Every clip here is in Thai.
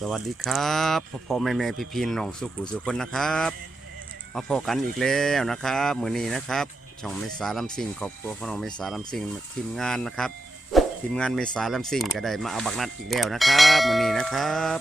สวัสดีครับพ่อพ่อแม่แม่พี่พี่น้องสุขุสุคนนะครับมาพบกันอีกแล้วนะครับมือนี้นะครับช่องเมษาลำซิงครอบครัวของน้องเมษาลำซิงทีมงานนะครับ ทีมงานเมษาลำซิงก็ได้มาเอาบักนัดอีกแล้วนะครับมือนี้นะครับ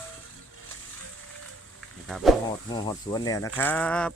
นะครับหอดหัวหอดสวนแล้วนะครับ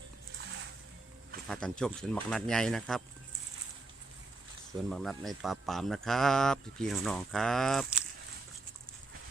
พากันชมสวนบักนัดใหญ่นะครับสวนบักนัดในป่าปามนะครับ พี่พี่น้องๆครับ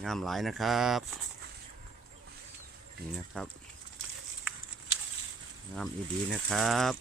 งามหลายนะครับ นี่นะครับงามอีดีนะครับ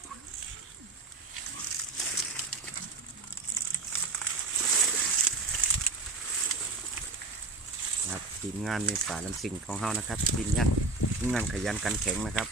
ครับทีมงานในสายลำสิงของเฮานะครับทีมงานทีมงานขยันกันแข็งนะครับ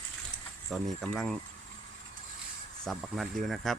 ตอนนี้กำลังสับบักนัดอยู่นะครับ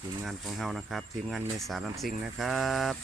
ทีมงานของเฮานะครับ ทีมงานในสายลำสิงนะครับ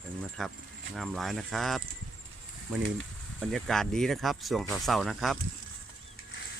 เห็นไหมครับงามหลายนะครับ มื่อนี้บรรยากาศดีนะครับส่วงเสาร์ๆนะครับ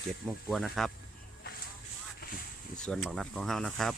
เจ็ดโมงกว่านะครับสวนบักนัดของเฮานะครับ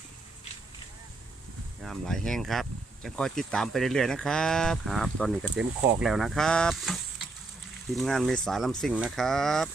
งามหลายแห้งครับจะคอยติดตามไปเรื่อยๆนะครับครับ ตอนนี้ก็เต็มคอกแล้วนะครับทีมงานเมษาลำซิ่งนะครับ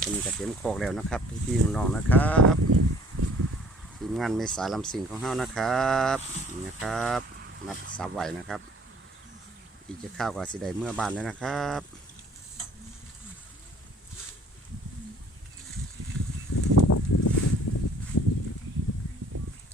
ตอนนี้ก็เต็มคอกแล้วนะครับพี่ๆน้องๆนะครับทีมงานเมษาลำซิ่งของเฮานะครับนี่นะครับนัดสับไหวนะครับ อีกจะข้าวกับสิได้เมื่อบานแล้วนะครับ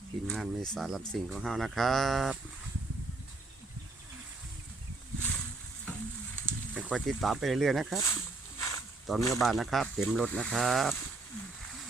ทีมงานเมษาลำสิ่งของเฮานะครับยังคอยติดตามไปเรื่อยๆนะครับ ตอนเมื่อบานนะครับ เต็มรถนะครับ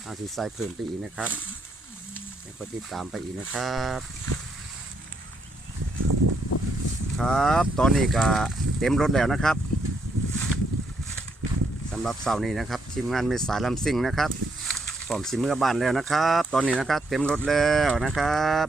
อาสิใส่เพิ่มไปอีกนะครับยังคอยติดตามไปอีกนะครับ ครับ ตอนนี้ก็เต็มรถแล้วนะครับสำหรับเสาร์นี้นะครับทีมงานเมษาลำซิ่งนะครับพร้อมสิเมื่อบ้านแล้วนะครับ ตอนนี้นะครับ เต็มรถแล้วนะครับ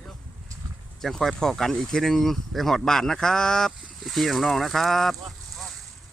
จังคอยพอกันอีกทีหนึ่งไปหอดบ้านนะครับ อีกทีน้องๆนะครับ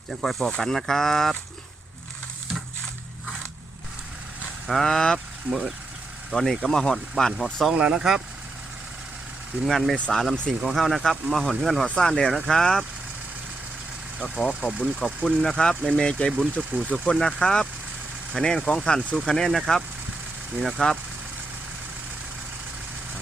จังคอยพอกันนะครับ ครับมือตอนนี้ก็มาหอดบ้านหอดซองแล้วนะครับ ทีมงานเมษาลำสิงของเฮานะครับ มาหอนเฮือนหอดซ่านแล้วนะครับ ก็ขอขอบบุญขอบคุณนะครับในเมใจบุญสุขูสุขคนนะครับ คะแนนของท่านสู่คะแนนนะครับ นี่นะครับ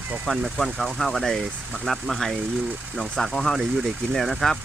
พอควันไม่ควันเขาเฮาก็ได้บักนัดมาให้อยู่หนองสากของเฮาได้อยู่ได้กินแล้วนะครับ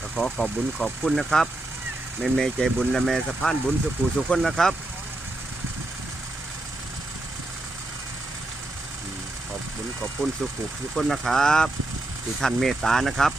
ก็ขอขอบบุญขอบคุณนะครับในเมใจบุญและแม่สะพานบุญสุขูสุขคนนะครับ ขอ บคุณขอบคุณสุขุทุกคนนะครับที่ท่านเมตตานะครับ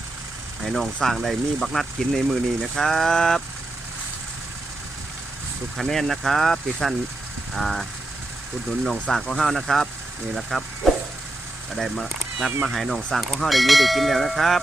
ให้น้องสร้างได้มีบักนัดกินในมือนี้นะครับทุกคะแนนนะครับที่ท่านอ่าอุดหนุนน้องสร้างของเฮานะครับนี่นะครับก็ได้มานัดมาให้น้องสร้างของเฮาได้อยู่ได้กินแล้วนะครับ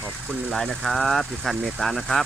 ขอบคุณหลายนะครับที่ท่านเมตตานะครับ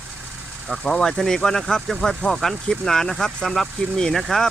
ก็ขอไว้เท่านี้ก็นะครับจะค่อยพอกันคลิปหน้านะครับสำหรับคลิปนี้นะครับ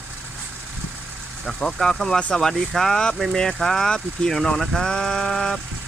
ขอกล่าวคำว่าสวัสดีครับแม่ๆครับ พี่ๆน้องๆนะครับ